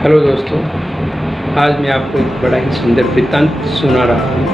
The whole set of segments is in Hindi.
हेलो दोस्तों, आज मैं आपको एक बड़ा ही सुंदर वृत्तांत सुना रहा हूँ।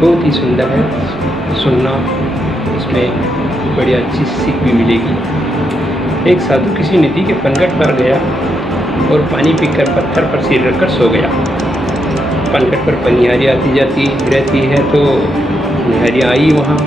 बहुत ही सुंदर है, सुनना इसमें बड़ी अच्छी सीख भी मिलेगी। एक साधु किसी नदी के पनघट पर गया और पानी पीकर पत्थर पर सिर रखकर सो गया। पनघट पर पनिहारी आती जाती रहती है तो पनिहारियाँ आई वहाँ।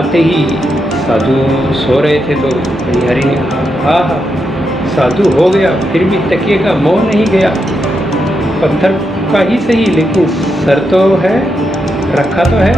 आते ही साधु सो रहे थे तो पनिहारी ने कहा हाँ हाँ साधु हो गया, फिर भी तकिए का मोह नहीं गया। पत्थर का ही सही, लेकिन सर तो है, रखा तो है।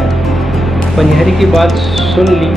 पनिहरी की बात सुन ली,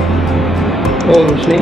और उसने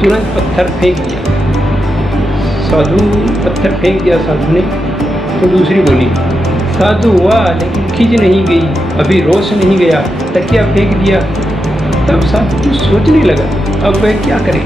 तुरंत पत्थर फेंक दिया। साधु पत्थर फेंक दिया, साधु ने तो दूसरी बोली, साधु हुआ, लेकिन खिंच नहीं गई, अभी रोश नहीं गया, तकिया फेंक दिया। तब साधु सोचने लगा, अब वह क्या करे?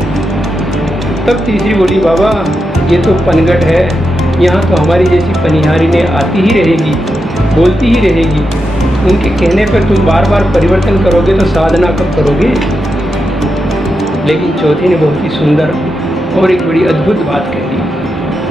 तब तीसरी बोली, बाबा, ये तो पनगट है। यहाँ तो हमारी जैसी पनिहारी ने आती ही रहेगी, बोलती ही रहेगी। उनके कहने पर तुम बार बार परिवर्तन करोगे तो साधना कब करोगे? लेकिन चौथी ने बहुत ही सुंदर और एक बड़ी अद्भुत बात कह। दी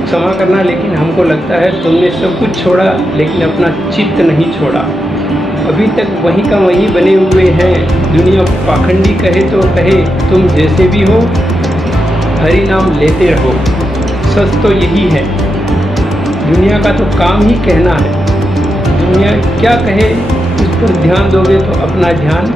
क्षमा करना, लेकिन हमको लगता है तुमने सब कुछ छोड़ा, लेकिन अपना चित्त नहीं छोड़ा। अभी तक वहीं का वहीं बने हुए हैं। दुनिया पाखंडी कहे तो कहे, तुम जैसे भी हो हरि नाम लेते रहो। सच तो यही है। दुनिया का तो काम ही कहना है। दुनिया क्या कहे उस पर ध्यान दोगे तो अपना ध्यान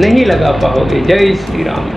नहीं लगा पाओगे। जय श्री राम।